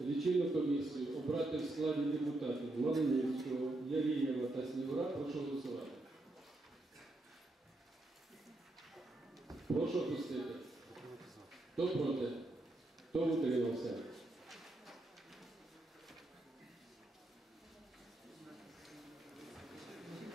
лічильну комісію обрати в складі депутатів Малиновського, Ялієва та Снігура. Прошу голосувати. Прошу опустити. Хто проти? Хто утримався?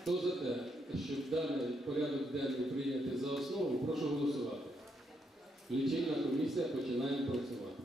Хто за те, щоб даний порядок денний прийняти за основу, прошу голосувати. Лічильна комісія починає працювати.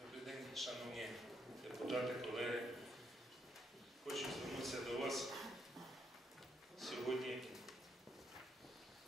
Добрий день, шановні депутати, колеги. Хочу звернутися до вас сьогодні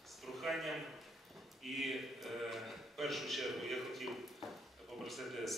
з проханням. І е, в першу чергу я хотів попросити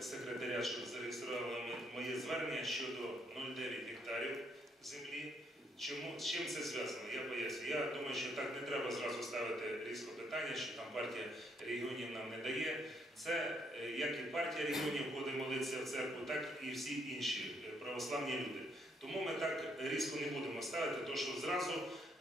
секретаря, щоб зареєстрували моє звернення щодо 0,9 гектарів землі. Чому, з чим це зв'язано? Я поясню. Я думаю, що так не треба зразу ставити різко питання, що там партія регіонів нам не дає. Це е, як і партія регіонів ходить молитися в церкву, так і всі інші е, православні люди. Тому ми так різко не будемо ставити, тому що зразу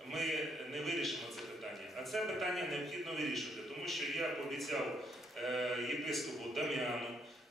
ми не вирішимо це. А це питання необхідно вирішити, тому що я пообіцяв е, єпископу Дам'яну,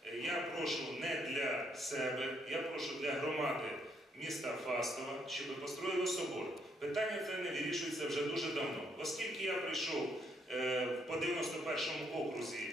е, я прошу не для себе, я прошу для громади міста Фастова, щоб построїли собор. Питання це не вирішується вже дуже давно. Оскільки я прийшов е, по 91-му окрузі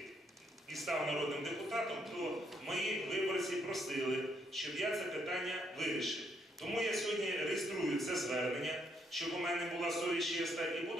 і став народним депутатом, то мої виборці просили, щоб я це питання вирішив. Тому я сьогодні реєструю це звернення, щоб у мене була совість чиста, і буду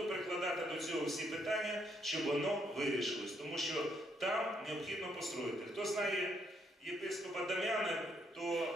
прикладати до цього всі питання, щоб воно вирішилось. Тому що там необхідно построїти. Хто знає єпископа Дам'яна, то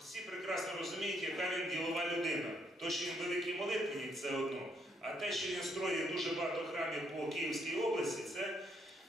всі прекрасно розуміють, яка він ділова людина. То, що він великий молитвенник, це одно. А те, що він строїть дуже багато храмів по Київській області, це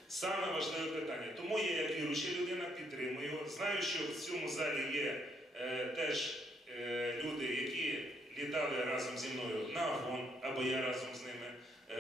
саме важливе питання. Тому я, як віруюча людина, підтримую. Знаю, що в цьому залі є е, теж е, люди, які літали разом зі мною на Афон, або я разом з ними е,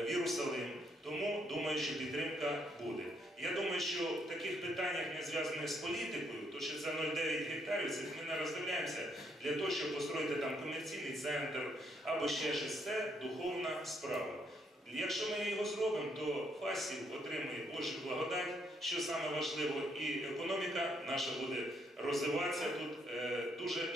в Єрусалим. Тому думаю, що підтримка буде. Я думаю, що в таких питаннях, не зв'язаних з політикою, то що це 0,9 гектарів, це ми не роздивляємося для того, щоб построїти там комерційний центр або ще щось. Це духовна справа. Якщо ми його зробимо, то Фасів отримує Божу благодать, що саме важливо, і економіка наша буде розвиватися тут е, дуже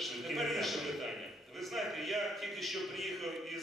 швидким. Тепер інше питання. Ви знаєте, я тільки що приїхав із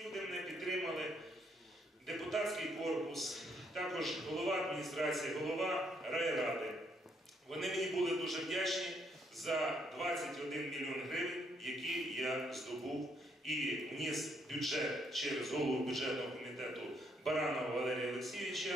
Люди мене підтримали, депутатський корпус, також голова адміністрації, голова райради. Вони мені були дуже вдячні за 21 мільйон гривень, які я здобув і вніс бюджет через голову бюджетного комітету Баранова Валерія Олексійовича.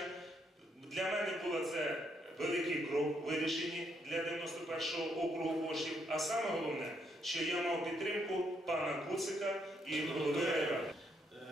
Для мене було це великий крок в вирішенні для 91-го округу коштів. А саме головне, що я мав підтримку пана Куцика і голови райради.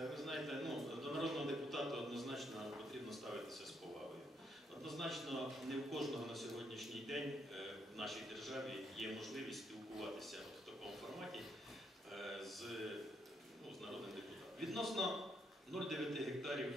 Е, Ви знаєте, ну, до народного депутата однозначно потрібно ставитися з повагою. Однозначно, не в кожного на сьогоднішній день е, в нашій державі є можливість спілкуватися в такому форматі е, з, ну, з народним депутатом. Відносно 0,9 гектарів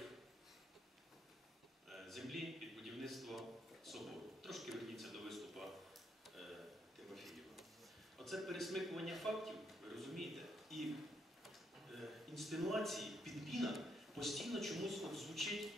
землі під будівництво собору. Трошки верніться до виступу е, Тимофієва. Оце пересмикування фактів, ви розумієте, і інсценуації, підміна постійно чомусь от звучить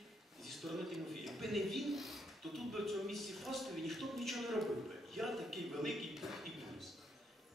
зі сторони Тимофія. Якби не він, то тут би в цьому місці Фастові ніхто б нічого не робив би. Я такий великий і плюс.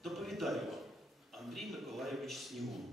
Доповідаю вам Андрій Миколайович Снігун,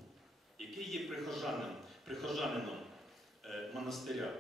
який є прихожанином, прихожанином е, монастиря,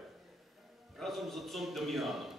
разом з отцом Даміаном.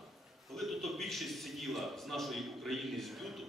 Коли тут більшість сиділа з нашої України з люту,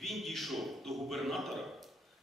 він дійшов до губернатора,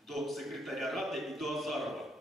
до секретаря ради і до Азарова,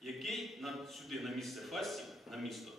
який сюди, на місце Фасів, на місто,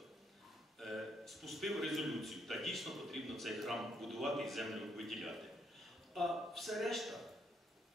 е, спустив резолюцію. Та дійсно потрібно цей храм будувати і землю виділяти. А все решта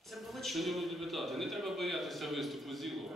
це балачки. Шановні депутати, не треба боятися виступу зілу.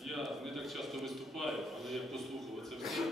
Я не так часто виступаю, але я послухав це все.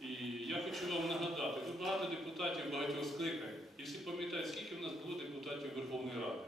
І я хочу вам нагадати, тут багато депутатів багатьох скликань, і всі пам'ятають, скільки в нас було депутатів Верховної Ради.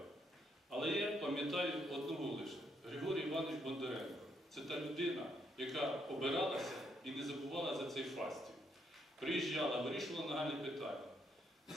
Але я пам'ятаю одного лише Григорій Іванович Бондаренко. Це та людина, яка обиралася і не забувала за цей фастів. Приїжджала, вирішувала нагальні питання.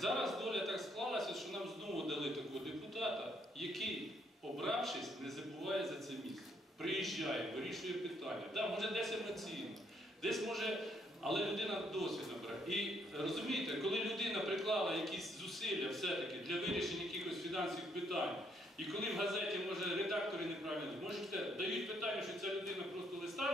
Зараз доля так склалася, що нам знову дали такого депутата, який, обравшись, не забуває за це місце. Приїжджає, вирішує питання. Да, може, десь емоційно, десь може Але людина досвід набере. І розумієте, коли людина приклала якісь зусилля все-таки для вирішення якихось фінансових питань, і коли в газеті, може, редактори неправильно, може дають питання, що ця людина просто листа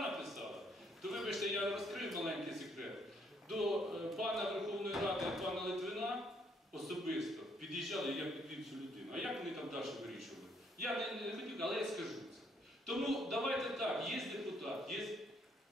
написала, то вибачте, я розкрив маленький секрет. До е, пана Верховної Ради, пана Литвина особисто під'їжджали, я підвів цю людину. А як вони там далі вирішували? Я не, не хотів, але я скажу це. Тому давайте так, є депутат, є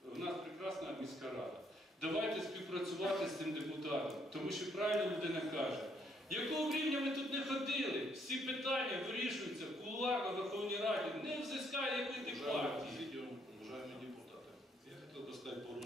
в нас прекрасна міська рада. Давайте співпрацювати з цим депутатом, тому що правильно людина каже Якого рівня ми тут не ходили? Всі питання вирішуються кулуарно в Верховній Раді, не взискає якої ти Уважаемый партії. президиум, уважаемые депутаты, я хотел бы сказать пару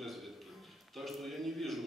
передало внешней разведке. Так что я не вижу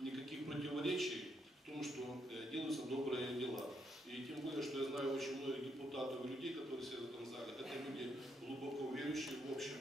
никаких противоречий в том, что э, делаются добрые дела. И тем более, что я знаю очень многих депутатов и людей, которые сидят в этом зале, это люди глубоко верующие в общем.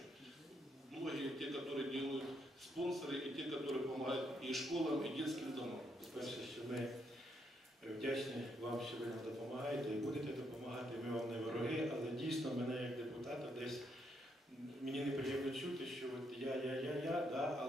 Многие те, которые делают спонсоры, и те, которые помогают и школам, и детским домам. Перше, що ми вдячні вам, що ви нам допомагаєте і будете допомагати. Ми вам не вороги, але дійсно мене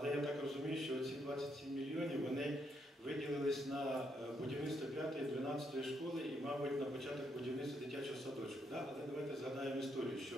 Але я так розумію, що ці 27 мільйонів вони виділились на е, будівництво 5-12 школи і, мабуть, на початок будівництва дитячого садочку. Да? Але давайте згадаємо історію, що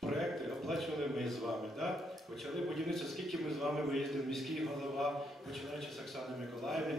проекти оплачували ми з вами. Да? Почали будівництво, скільки ми з вами виїздили, міський голова, починаючи з Оксани Миколаївни,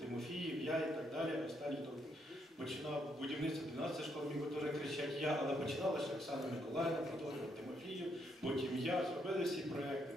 Тимофіїв, я і так далі. Останній хто починав будівництво 12 школ, би теж кричати я, але починала ще Оксана Миколаївна, продовжував Тимофіїв, потім я, зробили всі проекти,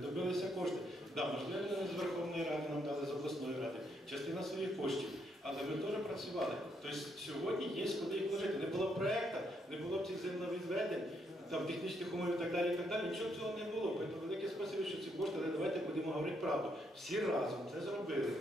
добилися кошти. Да, можливо, з Верховної Ради нам дали з обласної ради, частина своїх коштів. Але ми теж працювали. Тобто сьогодні є куди їх вложити. Не було б проекту, не було б цих землевідведень, там технічних умов і так далі, і так далі. Нічого цього не було. Тому велике спасибі, що ці кошти, але давайте будемо говорити правду. Всі разом це зробили.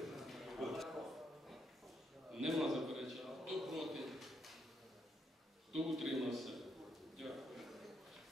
Нема заперечень. Хто проти? Хто утримався?